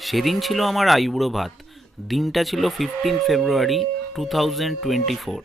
সেদিন ছিল আমার আইবুড়ো ভাত। দিনটা ছিল fifteen February two thousand twenty four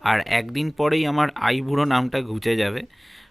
আর একদিন পরেই আমার আইবুড়ো নামটা ঘুচে যাবে।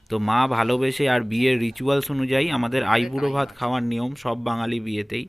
তো মা ভালোবেসে আর বিয়ের রিচুয়ালস অনুযায়ী আমাদের আইবুড়ো ভাত খাওয়ার নিয়ম সব বাঙালি বিয়েতেই।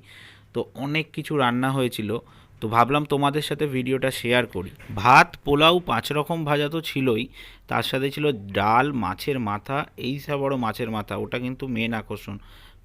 তো অনেক কিছু রান্না হয়েছিল। তো ভাবলাম তোমাদের সাথে ভিডিওটা শেয়ার করি। ভাত, পোলাও পাঁচ রকম ভাজা তো ছিলই। তার সাথে ছিল ডাল, মাছের মাথা, এই সব বড় মাছের মাথা। ওটা কিন্তু মেন আকর্ষণ।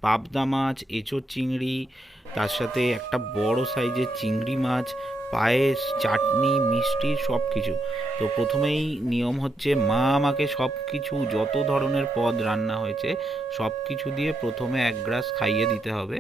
পাবদা মাছ এঁচোড় চিংড়ি, তার সাথে একটা বড় সাইজের চিংড়ি মাছ, পায়েস, চাটনি, মিষ্টি সব কিছু তো প্রথমেই নিয়ম হচ্ছে মা আমাকে সব কিছু যত ধরনের পদ রান্না হয়েছে সব কিছু দিয়ে প্রথমে এক গ্লাস খাইয়ে দিতে হবে।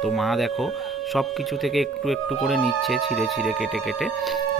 তো মা দেখো সব কিছু থেকে একটু একটু করে নিচ্ছে, ছিঁড়ে ছিঁড়ে, কেটে কেটে,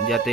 যাতে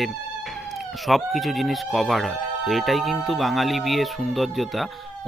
সব কিছু জিনিস কভার হয়। তো এটাই কিন্তু বাঙালি বিয়ের সৌন্দর্যতা।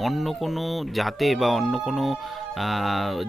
অন্য কোনো জাতে বা অন্য কোনো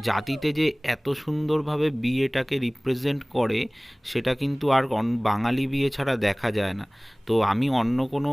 জাতিতে যে এত সুন্দরভাবে বিয়েটাকে রিপ্রেজেন্ট করে, সেটা কিন্তু আর বাঙালি বিয়ে ছাড়া দেখা যায় না। তো আমি অন্য কোনো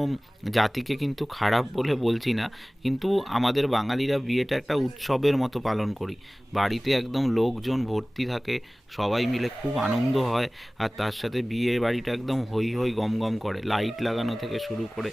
জাতিকে কিন্তু খারাপ বলে বলছি না, কিন্তু আমাদের বাঙালিরা বিয়েটা একটা উৎসবের মতো পালন করি। বাড়িতে একদম লোকজন ভর্তি থাকে, সবাই মিলে খুব আনন্দ হয়, আর তার সাথে বিয়ে বাড়িটা একদম হই হই গম গম করে, লাইট লাগানো থেকে শুরু করে।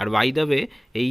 আর বাই দ্য ওয়ে এই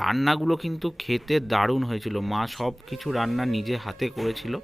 রান্নাগুলো কিন্তু খেতে দারুণ হয়েছিল। মা সব কিছু রান্না নিজে হাতে করেছিল।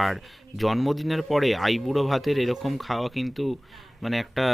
আর জন্মদিনের পরে আইবুড়ো ভাতের এরকম খাওয়া কিন্তু মানে একটা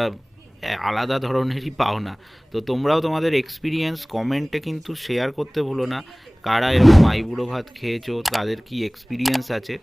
আলাদা ধরনেরই পাওনা। তো তোমরাও তোমাদের এক্সপিরিয়েন্স কমেন্টে কিন্তু শেয়ার করতে ভুলো না। কারা এরকম আইবুড়ো ভাত খেয়েছো, তাদের কি এক্সপিরিয়েন্স আছে?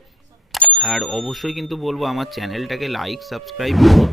আর অবশ্যই কিন্তু বলব আমার চ্যানেলটাকে লাইক সাবস্ক্রাইব করো।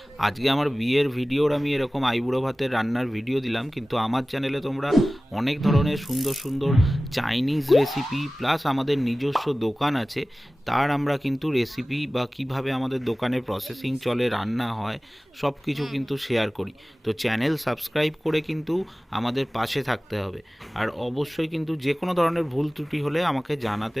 আজকে আমার বিয়ের ভিডিওর আমি এরকম আইবুড়ো ভাতের রান্নার ভিডিও দিলাম, কিন্তু আমার চ্যানেলে তোমরা অনেক ধরনের সুন্দর সুন্দর চাইনিজ রেসিপি প্লাস আমাদের নিজস্ব দোকান আছে, তার আমরা কিন্তু রেসিপি বা কীভাবে আমাদের দোকানে প্রসেসিং চলে, রান্না হয় সব কিছু কিন্তু শেয়ার করি। তো চ্যানেল সাবস্ক্রাইব করে কিন্তু আমাদের পাশে থাকতে হবে। আর অবশ্যই কিন্তু যে কোনো ধরনের ভুল ত্রুটি হলে আমাকে জানাতে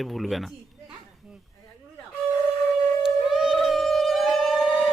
ভুলবে না।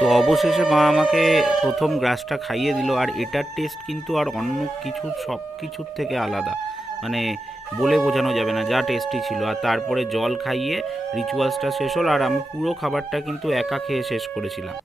তো অবশেষে মা আমাকে প্রথম গ্রাসটা খাইয়ে দিল, আর এটার টেস্ট কিন্তু আর অন্য কিছু, সব কিছুর থেকে আলাদা। মানে বলে বোঝানো যাবে না, যা টেস্টি ছিল। আর তারপরে জল খাইয়ে রিচুয়ালসটা শেষ হল, আর আমি পুরো খাবারটা কিন্তু একা খেয়ে শেষ করেছিলাম।